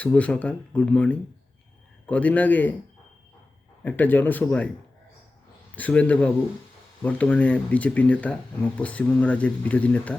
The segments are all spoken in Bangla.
শুভ সকাল গুড মর্নিং কদিন আগে একটা জনসভায় শুভেন্দুবাবু, বর্তমানে বিজেপি নেতা এবং পশ্চিমবঙ্গ রাজ্যের বিরোধী নেতা,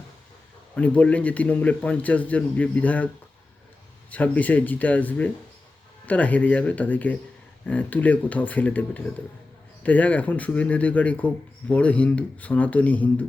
উনি বললেন যে তৃণমূলের পঞ্চাশ জন বিধায়ক ছাব্বিশে জিতে আসবে, তারা হেরে যাবে, তাদেরকে তুলে কোথাও ফেলে দেবে, ঠেলে দেবে। তো যাক এখন শুভেন্দু অধিকারী খুব বড় হিন্দু, সনাতনী হিন্দু।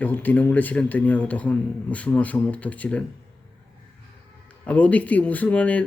যখন তৃণমূলে ছিলেন, তিনি তখন মুসলমান সমর্থক ছিলেন। আবার ওদিক থেকে মুসলমানের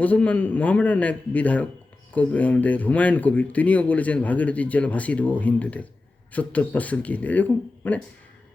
মুসলমান মোহামেডান এক বিধায়ক কবি, আমাদের হুমায়ুন কবির, তিনিও বলেছেন ভাগীরথীর জলে ভাসিয়ে দেবো হিন্দুদের, সত্তর পার্সেন্ট কি হিন্দু এরকম মানে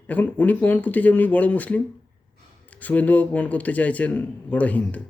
এখন উনি প্রমাণ করতে চান উনি বড় মুসলিম। শুভেন্দুবাবু প্রমাণ করতে চাইছেন বড় হিন্দু।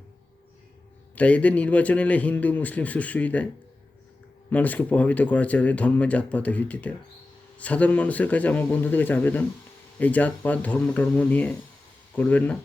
তাই এদের নির্বাচন এলে হিন্দু, মুসলিম সুশ্রী দেয়। মানুষকে প্রভাবিত করা চাইবে ধর্ম জাতপাতের ভিত্তিতে। সাধারণ মানুষের কাছে, আমার বন্ধুদের কাছে আবেদন, এই জাতপাত ধর্ম টর্ম নিয়ে করবেন না।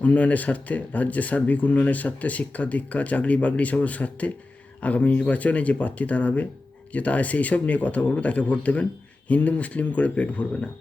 উন্নয়নের স্বার্থে, রাজ্যের সার্বিক উন্নয়নের স্বার্থে, শিক্ষা, দীক্ষা, চাকরি বাকরি সবের স্বার্থে আগামী নির্বাচনে যে প্রার্থী দাঁড়াবে, যে তা সেই সব নিয়ে কথা বলব, তাকে ভোট দেবেন। হিন্দু, মুসলিম করে পেট ভরবে না।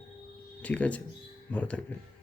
ঠিক আছে? ভালো থাকবেন।